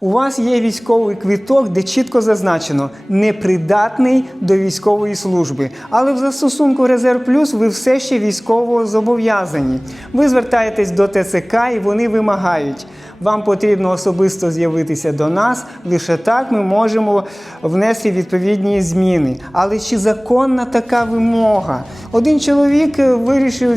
У вас є військовий квиток, де чітко зазначено непридатний до військової служби. Але в застосунку Резерв Плюс ви все ще військово зобов'язані. Ви звертаєтесь до ТЦК і вони вимагають. Вам потрібно особисто з'явитися до нас. Лише так ми можемо внести відповідні зміни. Але чи законна така вимога? Один чоловік е, вирішив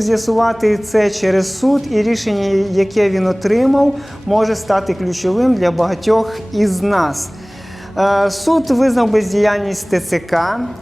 з'ясувати це через суд, і рішення, яке він отримав, може стати ключовим для багатьох із нас. Е, Суд визнав бездіяльність ТЦК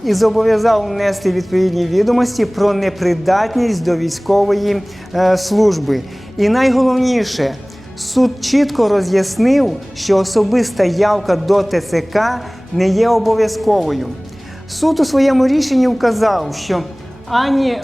і зобов'язав внести відповідні відомості про непридатність до військової е, служби. І найголовніше, суд чітко роз'яснив, що особиста явка до ТЦК не є обов'язковою. Суд у своєму рішенні вказав, що ані е,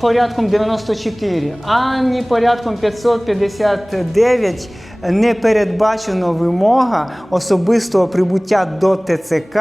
порядком 94, ані порядком 559 не передбачено вимога особистого прибуття до ТЦК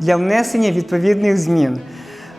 для внесення відповідних змін.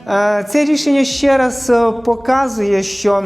Е, Це рішення ще раз е, показує, що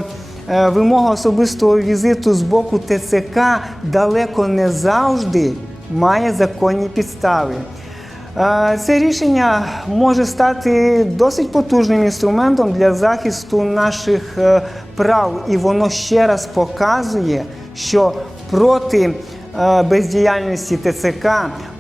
вимога особистого візиту з боку ТЦК далеко не завжди має законні підстави. Е, Це рішення може стати досить потужним інструментом для захисту наших е, прав, і воно ще раз показує, що проти е, бездіяльності ТЦК,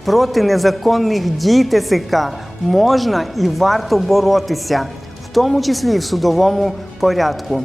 проти незаконних дій ТЦК можна і варто боротися, в тому числі і в судовому порядку.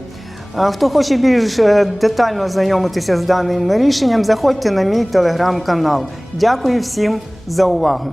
Хто хоче більш е, детально ознайомитися з даним рішенням, заходьте на мій телеграм-канал. Дякую всім за увагу.